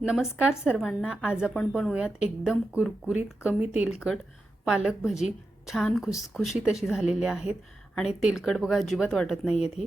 नमस्कार सर्वांना आज आपण बनवूयात एकदम कुरकुरीत कमी तेलकट पालक भजी. छान खुसखुशीत तशी झालेली आहेत आणि तेलकट बघा अजिबात वाटत नाही आहेत ही.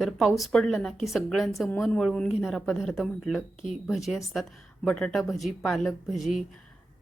तर पाऊस पडला ना की सगळ्यांचं मन वळवून घेणारा पदार्थ म्हटलं की भजी असतात. बटाटा भजी पालक भजी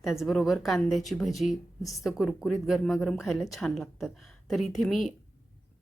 त्याचबरोबर कांद्याची भजी मस्त कुरकुरीत गरमागरम खायला छान लागतात. तर इथे मी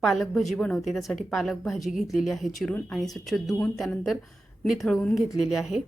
पालक भजी बनवते त्यासाठी पालक भाजी घेतलेली आहे चिरून आणि स्वच्छ धुवून त्यानंतर निथळवून घेतलेली आहे.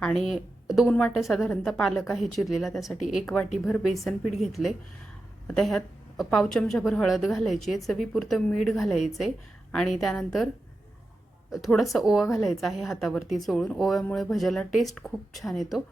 आणि दोन वाट्या साधारणतः पालक आहे चिरलेला त्यासाठी एक वाटीभर बेसन पीठ घेतले. आता ह्यात पाव चमचाभर हळद घालायची आहे चवीपुरतं मीठ घालायचं आहे आणि त्यानंतर थोडासा ओवा घालायचा आहे हातावरती चोळून. ओव्यामुळे भज्याला टेस्ट खूप छान येतो.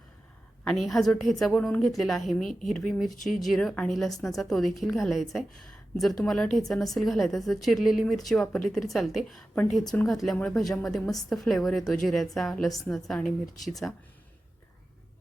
आणि हा जो ठेचा बनवून घेतलेला आहे मी हिरवी मिरची जिरं आणि लसणाचा तो देखील घालायचा आहे जर तुम्हाला ठेचा नसेल घालायचा तर चिरलेली मिरची वापरली तरी चालते. पण ठेचून घातल्यामुळे भज्यामध्ये मस्त फ्लेवर येतो जिऱ्याचा लसणाचा आणि मिरचीचा.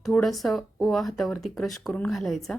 थोडंसं ओवा हातावरती क्रश करून घालायचा.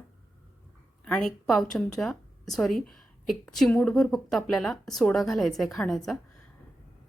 आणि एक पाव चमचा सॉरी एक चिमूटभर फक्त आपल्याला सोडा घालायचा आहे खाण्याचा.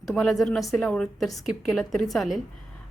तुम्हाला जर नसेल आवडत तर स्किप केलात तरी चालेल.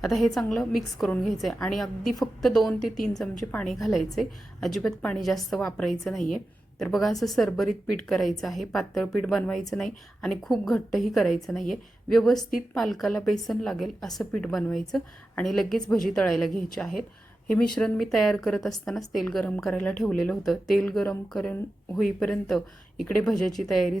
आता हे चांगलं मिक्स करून घ्यायचं आहे आणि अगदी फक्त दोन ते तीन चमचे पाणी घालायचे अजिबात पाणी जास्त वापरायचं नाही आहे तर बघा असं सरबरीत पीठ करायचं आहे. पातळ पीठ बनवायचं नाही आणि खूप घट्टही करायचं नाही आहे व्यवस्थित पालकाला बेसन लागेल असं पीठ बनवायचं आणि लगेच भजी तळायला घ्यायची आहेत. हे मिश्रण मी तयार करत असतानाच तेल गरम करायला ठेवलेलं होतं. तेल गरम करून होईपर्यंत इकडे भज्याची तयारी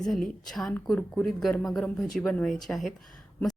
झाली. छान कुरकुरीत गरमागरम भजी बनवायची आहेत. मस्त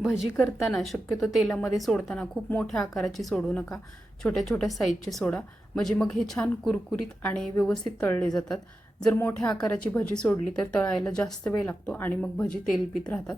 भजी करताना शक्यतो तेलामध्ये सोडताना खूप मोठ्या आकाराची सोडू नका. छोट्या छोट्या साईजचे सोडा. म्हणजे मग हे छान कुरकुरीत आणि व्यवस्थित तळले जातात. जर मोठ्या आकाराची भजी सोडली तर तळायला जास्त वेळ लागतो आणि मग भजी तेलपीत राहतात.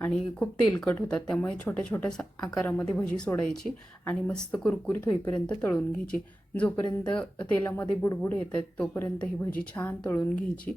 आणि खूप तेलकट होतात. त्यामुळे छोट्या छोट्या आकारामध्ये भजी सोडायची आणि मस्त कुरकुरीत होईपर्यंत तळून घ्यायची. जोपर्यंत तेलामध्ये बुडबुड येत आहेत तोपर्यंत ही भजी छान तळून घ्यायची.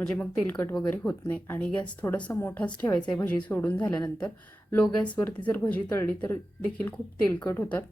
म्हणजे मग तेलकट वगैरे होत नाही. आणि गॅस थोडासा मोठाच ठेवायचा आहे भजी सोडून झाल्यानंतर. लो गॅसवरती जर भजी तळली तर देखील खूप तेलकट होतात.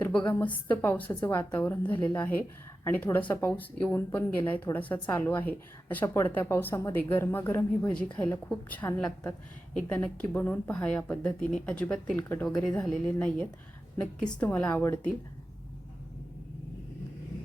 तर बघा मस्त पावसाचं वातावरण झालेलं आहे. आणि थोडासा पाऊस येऊन पण गेला आहे थोडासा चालू आहे. अशा पडत्या पावसामध्ये गरमागरम ही भजी खायला खूप छान लागतात. एकदा नक्की बनवून पहा या पद्धतीने. अजिबात तेलकट वगैरे झालेले नाही आहेत नक्कीच तुम्हाला आवडतील.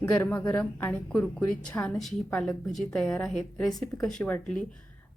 गरमागरम आणि कुरकुरीत छान अशी ही पालक भजी तयार आहेत. रेसिपी कशी वाटली?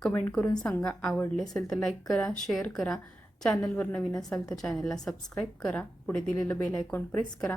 कमेंट करून सांगा. आवडली असेल तर लाईक करा शेअर करा. चॅनलवर नवीन असाल तर चॅनलला सबस्क्राईब करा. पुढे दिलेलं बेल आयकॉन प्रेस करा.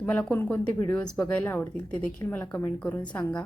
तुम्हाला कोणकोणते व्हिडिओज बघायला आवडतील ते देखील मला कमेंट करून सांगा.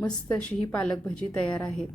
मस्त अशी ही पालक भजी तयार आहे.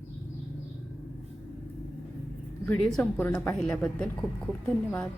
व्हिडिओ संपूर्ण पाहिल्याबद्दल खूप खूप धन्यवाद.